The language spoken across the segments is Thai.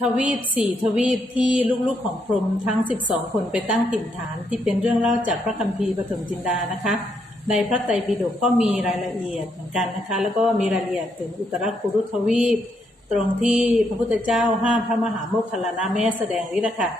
ทวีปสี่ทวีปที่ลูกๆของพรหมทั้ง 12 คนไปตั้งถิ่นฐาน ที่เป็นเรื่องเล่าจากพระคัมภีร์ปฐมจินดานะคะ ในพระไตรปิฎกก็มีรายละเอียดเหมือนกันนะคะ แล้วก็มีรายละเอียดถึงอุตรกุรุทวีป ตรงที่พระพุทธเจ้าห้ามพระมหาโมคคัลลานะแม่แสดงนี้แหละค่ะ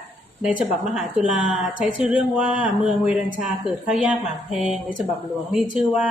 ในฉบับมหาจุฬาใช้ชื่อเรื่องว่าเมืองเวรัญชาเกิดข้าวยากหมากแพง ในฉบับหลวงนี่ชื่อว่า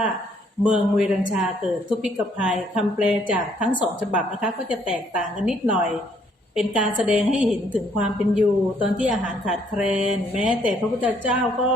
เมืองเวรัญชาเกิดทุพพิกภัยคำแปลจากทั้งสองฉบับนะคะก็จะแตกต่างกันนิดหน่อย เป็นการแสดงให้เห็นถึงความเป็นอยู่ ตอนที่อาหารขาดแคลน แม้แต่พระพุทธเจ้าก็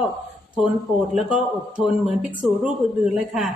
ทนอดแล้วก็อดทนเหมือนภิกษุรูปอื่นๆเลยค่ะ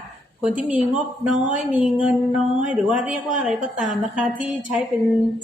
คนที่มีงบน้อย มีเงินน้อย หรือว่าเรียกว่าอะไรก็ตามนะคะ ที่ใช้เป็น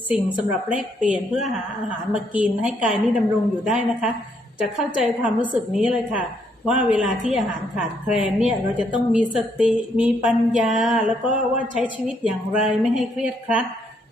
สิ่งสำหรับแลกเปลี่ยนเพื่อหาอาหารมากิน ให้กายนี้ดำรงอยู่ได้นะคะ จะเข้าใจความรู้สึกนี้เลยค่ะ ว่าเวลาที่อาหารขาดแคลนเนี่ยเราจะต้องมีสติมีปัญญา แล้วก็ว่าใช้ชีวิตอย่างไรไม่ให้เครียดครัด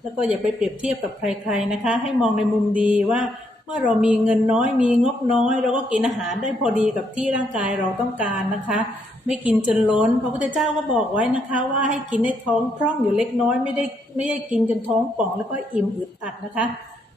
แล้วก็อย่าไปเปรียบเทียบกับใครๆนะคะ ให้มองในมุมดีว่าเมื่อเรามีเงินน้อยมีงบน้อย เราก็กินอาหารได้พอดีกับที่ร่างกายเราต้องการนะคะ ไม่กินจนล้นพระพุทธเจ้าก็บอกไว้นะคะ ว่าให้กินในท้องพร่องอยู่เล็กน้อยไม่ได้ไม่ได้กินจนท้องป่อง แล้วก็อิ่มอึดอัดนะคะ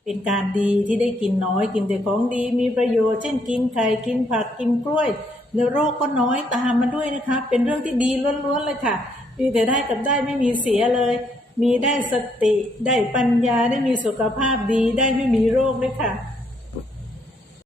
เป็นการดีที่ได้กินน้อยกินแต่ของดีมีประโยชน์เช่นกินไข่กินผักกินกล้วยแล้วโรคก็น้อยตามมาด้วยนะคะ เป็นเรื่องที่ดีล้วนๆเลยค่ะมีแต่ได้กับได้ไม่มีเสียเลย มีได้สติได้ปัญญาได้มีสุขภาพดีได้ไม่มีโรคด้วยค่ะ